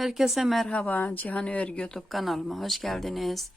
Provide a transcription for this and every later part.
Herkese merhaba. Cihan Örgü YouTube kanalıma hoş geldiniz.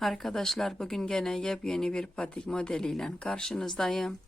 Arkadaşlar bugün gene yepyeni bir patik modeliyle karşınızdayım.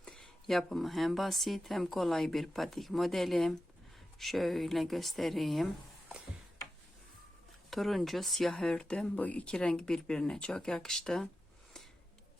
Yapımı hem basit hem kolay bir patik modeli. Şöyle göstereyim. Turuncu siyah ördüm. Bu iki renk birbirine çok yakıştı.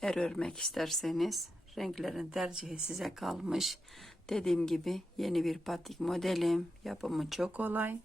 Er örmek isterseniz renklerin tercihi size kalmış. Dediğim gibi yeni bir patik modelim. Yapımı çok kolay.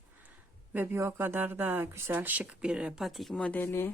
Ve bir o kadar da güzel şık bir patik modeli.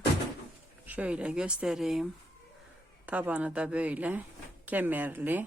Şöyle göstereyim. Tabanı da böyle kemerli.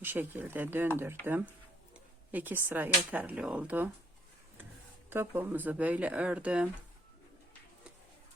Bu şekilde döndürdüm. İki sıra yeterli oldu. Topuğumuzu böyle ördüm.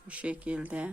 Bu şekilde.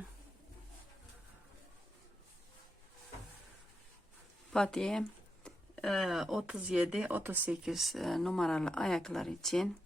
Patiğe 37-38 numaralı ayaklar için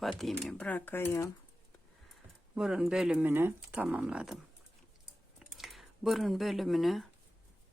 patiğimi bırakayım. Burun bölümünü tamamladım. Burun bölümünü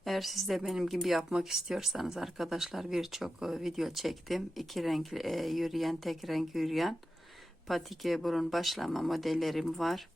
eğer siz de benim gibi yapmak istiyorsanız arkadaşlar birçok video çektim. İki renk e, yürüyen, tek renk yürüyen patik burun başlama modellerim var.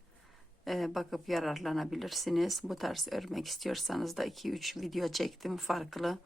E, bakıp yararlanabilirsiniz. Bu tarz örmek istiyorsanız da 2-3 video çektim. Farklı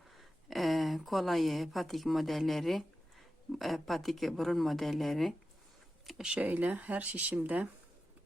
e, kolay patik modelleri, e, patik burun modelleri. Şöyle her şişimde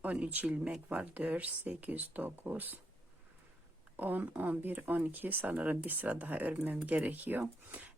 13 ilmek var. 4, 8, 9, 10, 11, 12 sanırım bir sıra daha örmem gerekiyor.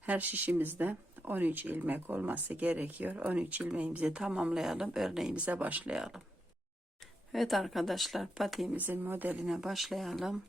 Her şişimizde 13 ilmek olması gerekiyor. 13 ilmeğimizi tamamlayalım. Örneğimize başlayalım. Evet arkadaşlar patiğimizin modeline başlayalım.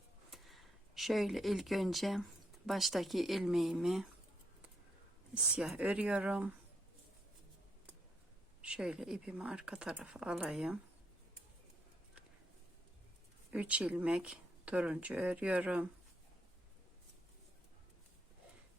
Şöyle ilk önce baştaki ilmeğimi siyah örüyorum. Şöyle ipimi arka tarafa alayım. 3 ilmek turuncu örüyorum.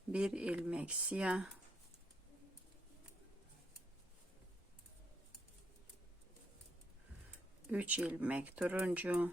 Bir ilmek siyah. Üç ilmek turuncu.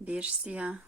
Bir siyah.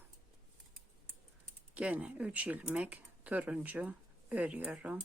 Gene üç ilmek turuncu örüyorum.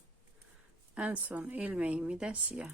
En son ilmeğimi de siyah.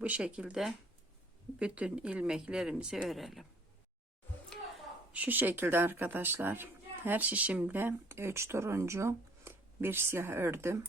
Bu şekilde bütün ilmeklerimizi örelim. Şu şekilde arkadaşlar her şişimde 3 turuncu bir siyah ördüm.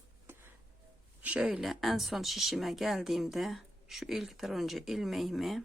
Şöyle en son şişime geldiğimde şu ilk turuncu ilmeğimi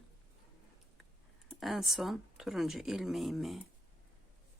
en son turuncu ilmeğimi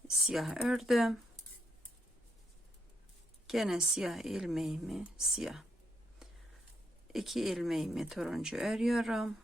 siyah ördüm. Gene siyah ilmeğimi siyah. 2 ilmeğimi turuncu örüyorum.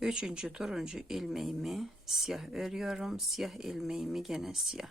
Üçüncü turuncu ilmeğimi siyah örüyorum. Siyah ilmeğimi gene siyah.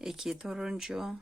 2 turuncu.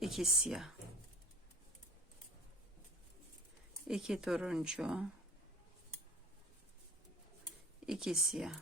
2 siyah. 2 turuncu. 2 siyah.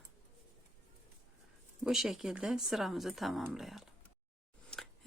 Bu şekilde sıramızı tamamlayalım.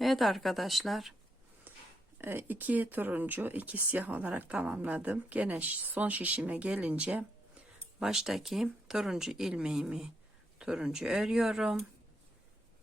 Evet arkadaşlar. E, iki turuncu iki siyah olarak tamamladım. Gene son şişime gelince baştaki turuncu ilmeğimi turuncu örüyorum.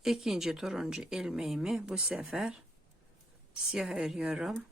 İkinci turuncu ilmeğimi bu sefer siyah örüyorum.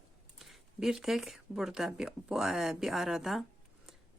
Bir tek burada bir, bu e, bir arada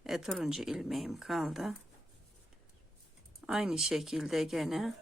e, turuncu ilmeğim kaldı. Aynı şekilde gene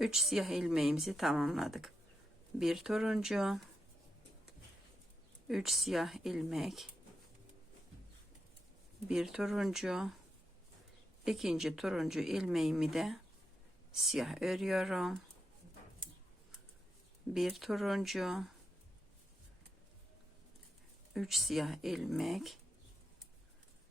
3 siyah ilmeğimizi tamamladık. Bir turuncu 3 siyah ilmek. Bir turuncu. İkinci turuncu ilmeğimi de siyah örüyorum. Bir turuncu. 3 siyah ilmek.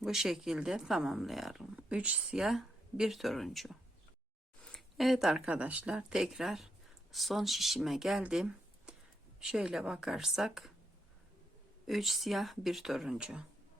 Bu şekilde tamamlayalım. 3 siyah bir turuncu. Evet arkadaşlar tekrar son şişime geldim. Şöyle bakarsak 3 siyah bir turuncu.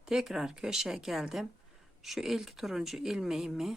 Tekrar köşeye geldim. Şu ilk turuncu ilmeğimi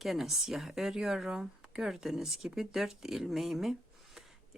gene siyah örüyorum. Gördüğünüz gibi 4 ilmeğimi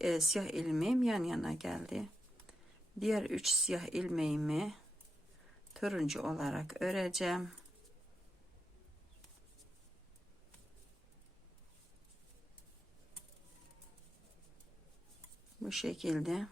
e, siyah ilmeğim yan yana geldi. Diğer 3 siyah ilmeğimi turuncu olarak öreceğim. Bu şekilde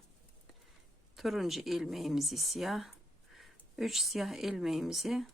turuncu ilmeğimizi siyah, 3 siyah ilmeğimizi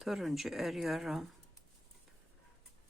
turuncu örüyorum.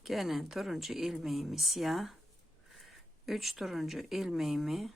Gene turuncu ilmeğimi siyah, 3 turuncu ilmeğimi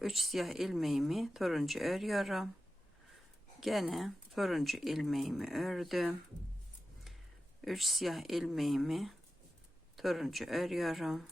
3 siyah ilmeğimi turuncu örüyorum. Gene turuncu ilmeğimi ördüm. 3 siyah ilmeğimi turuncu örüyorum.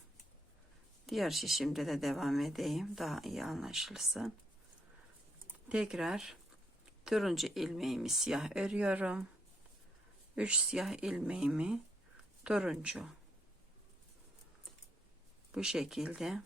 Diğer şişimde de devam edeyim. Daha iyi anlaşılsın. Tekrar turuncu ilmeğimi siyah örüyorum. 3 siyah ilmeğimi turuncu. Bu şekilde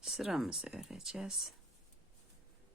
sıramızı öreceğiz.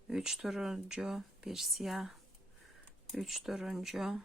3 turuncu, bir siyah, 3 turuncu,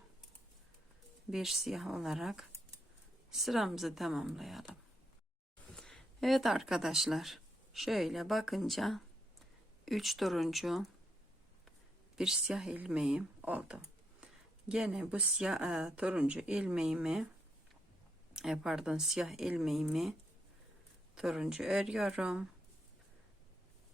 bir siyah olarak sıramızı tamamlayalım. Evet arkadaşlar, şöyle bakınca 3 turuncu, bir siyah ilmeğim oldu. Gene bu siyah e, turuncu ilmeğimi e, pardon siyah ilmeğimi turuncu örüyorum.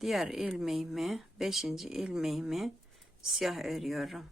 Diğer ilmeğimi, beşinci ilmeğimi siyah örüyorum.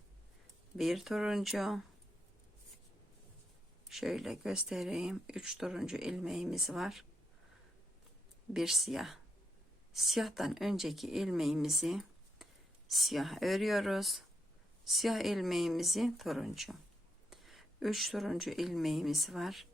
Bir turuncu. Şöyle göstereyim. Üç turuncu ilmeğimiz var. Bir siyah. Siyahtan önceki ilmeğimizi siyah örüyoruz. Siyah ilmeğimizi turuncu. Üç turuncu ilmeğimiz var.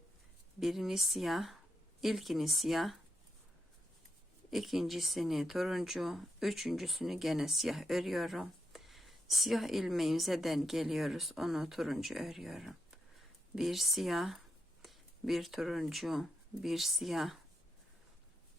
Birini siyah, ilkini siyah, ikincisini turuncu, üçüncüsünü gene siyah örüyorum. Siyah ilmeğimize den geliyoruz. Onu turuncu örüyorum. Bir siyah, bir turuncu, bir siyah,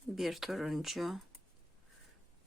bir turuncu.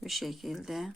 Bu şekilde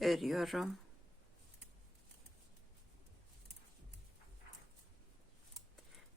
örüyorum.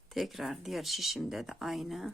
Tekrar diğer şişimde de aynı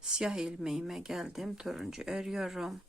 siyah ilmeğime geldim turuncu örüyorum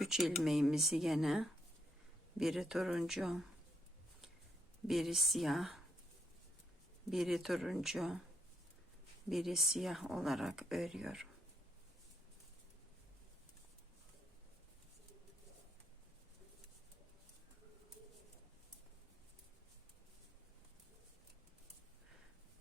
3 ilmeğimizi yine biri turuncu biri siyah biri turuncu biri siyah olarak örüyorum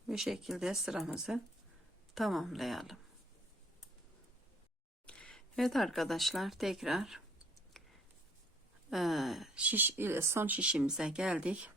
bu şekilde sıramızı tamamlayalım Evet arkadaşlar tekrar e, şiş ile son şişimize geldik.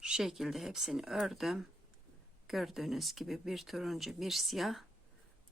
Şu şekilde hepsini ördüm. Gördüğünüz gibi bir turuncu bir siyah.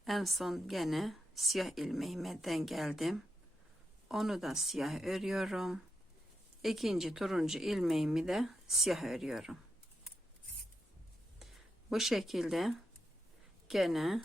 En son gene siyah ilmeğime geldim. Onu da siyah örüyorum. İkinci turuncu ilmeğimi de siyah örüyorum. Bu şekilde gene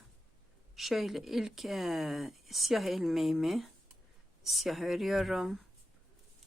Şöyle ilk e, siyah ilmeğimi siyah örüyorum.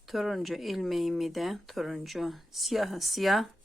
Turuncu ilmeğimi de turuncu siyah siyah.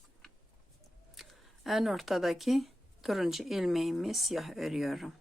En ortadaki turuncu ilmeğimi siyah örüyorum.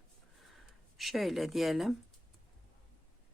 Şöyle diyelim.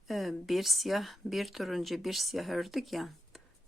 E, bir siyah, bir turuncu, bir siyah ördük ya.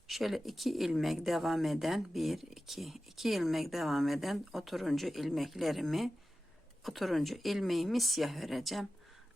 Şöyle iki ilmek devam eden bir, iki, iki ilmek devam eden o turuncu ilmeklerimi o turuncu ilmeğimi siyah öreceğim.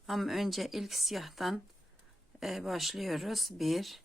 Ama önce ilk siyahtan e, başlıyoruz. 1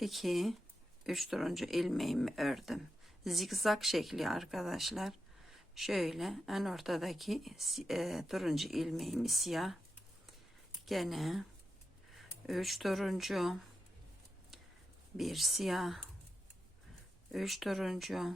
2 3 turuncu ilmeğimi ördüm. Zikzak şekli arkadaşlar. Şöyle en ortadaki e, turuncu ilmeğimi siyah. Gene 3 turuncu bir siyah. 3 turuncu.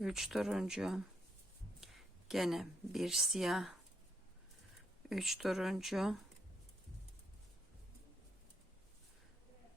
3 turuncu. Gene bir siyah. 3 turuncu.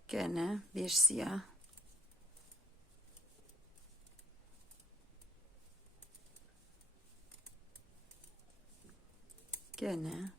Gene bir siyah gene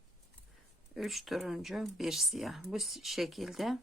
3 turuncu bir siyah bu şekilde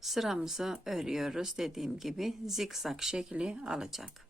sıramızı örüyoruz. Dediğim gibi zikzak şekli alacak.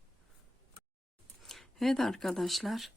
Evet arkadaşlar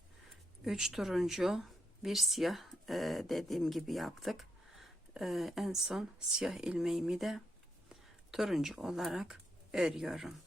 3 turuncu bir siyah e, dediğim gibi yaptık. E, en son siyah ilmeğimi de turuncu olarak örüyorum.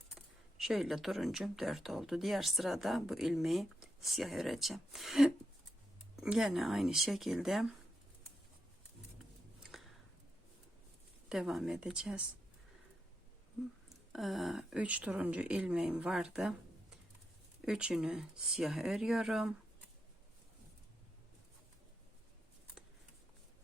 Şöyle turuncum 4 oldu. Diğer sırada bu ilmeği siyah öreceğim. Yine aynı şekilde devam edeceğiz. 3 turuncu ilmeğim vardı. Üçünü siyah örüyorum.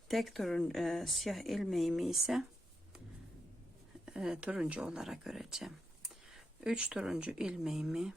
Tek turun e, siyah ilmeğimi ise e, turuncu olarak öreceğim. 3 turuncu ilmeğimi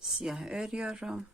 siyah örüyorum.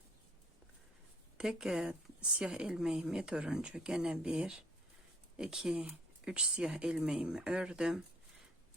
Tek e, siyah ilmeğimi turuncu. Gene 1 2 3 siyah ilmeğimi ördüm.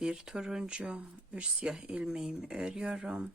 Bir turuncu, 3 siyah ilmeğimi örüyorum.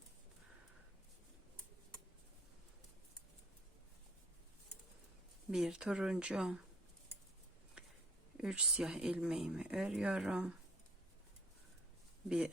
Bir turuncu, 3 siyah ilmeğimi örüyorum. Bir,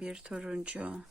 bir turuncu,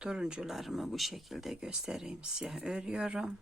turuncularımı bu şekilde göstereyim. Siyah örüyorum.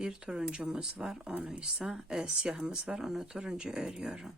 Bir turuncumuz var, onu ise e, siyahımız var, onu turuncu örüyorum.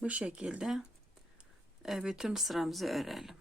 Bu şekilde e, bütün sıramızı örelim.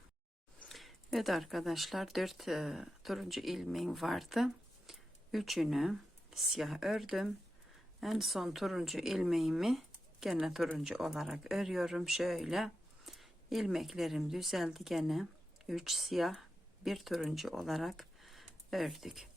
Evet arkadaşlar 4 e, turuncu ilmeğim vardı. Üçünü siyah ördüm. En son turuncu ilmeğimi gene turuncu olarak örüyorum. Şöyle ilmeklerim düzeldi gene. 3 siyah bir turuncu olarak ördük.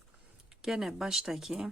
Gene baştaki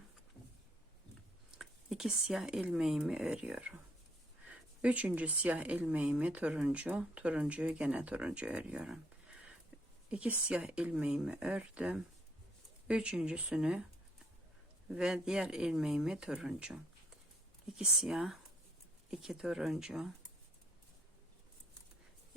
iki siyah ilmeğimi örüyorum. Üçüncü siyah ilmeğimi turuncu, turuncuyu gene turuncu örüyorum. İki siyah ilmeğimi ördüm. Üçüncüsünü ve diğer ilmeğimi turuncu. İki siyah, iki turuncu,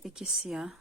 iki siyah,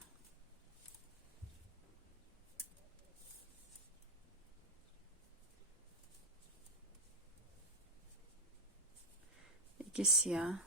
iki siyah,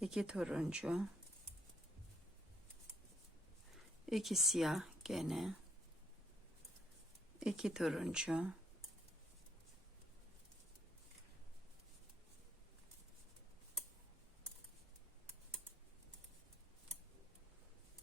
iki turuncu, iki siyah gene, iki turuncu,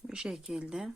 bu şekilde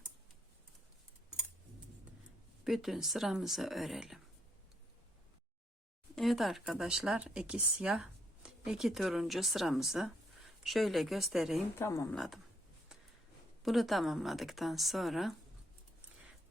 bütün sıramızı örelim. Evet arkadaşlar iki siyah iki turuncu sıramızı şöyle göstereyim tamamladım. Bunu tamamladıktan sonra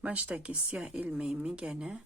baştaki siyah ilmeğimi gene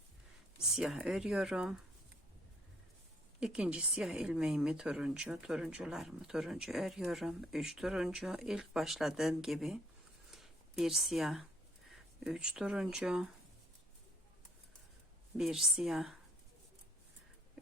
siyah örüyorum. İkinci siyah ilmeğimi turuncu, turuncularımı turuncu örüyorum. Üç turuncu ilk başladığım gibi bir siyah, üç turuncu, bir siyah,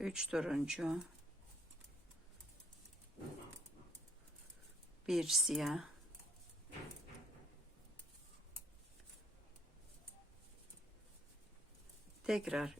üç turuncu, bir siyah. Tekrar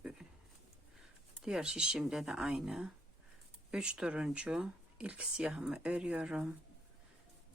diğer şişimde de aynı. Üç turuncu ilk siyahımı örüyorum.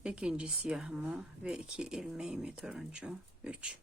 İkinci siyahımı ve iki ilmeğimi turuncu. Üç.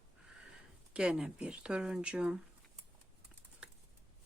Gene bir turuncu.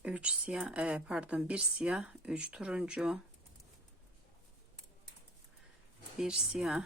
Üç siyah e, pardon bir siyah üç turuncu bir siyah,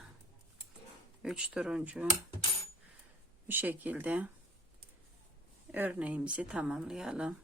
üç turuncu bu şekilde örneğimizi tamamlayalım.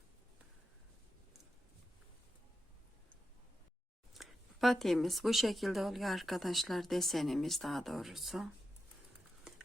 Patiğimiz bu şekilde oluyor arkadaşlar. Desenimiz daha doğrusu.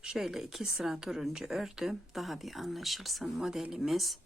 Şöyle iki sıra turuncu ördüm. Daha bir anlaşılsın modelimiz.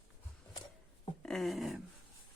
Ee,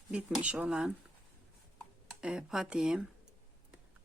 bitmiş olan e, patiğim.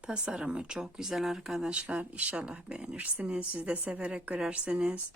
Tasarımı çok güzel arkadaşlar. İnşallah beğenirsiniz. Siz de severek görersiniz.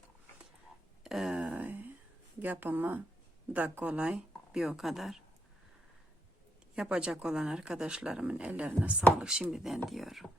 Ee, yapımı da kolay. Bir o kadar. Yapacak olan arkadaşlarımın ellerine sağlık şimdiden diyorum.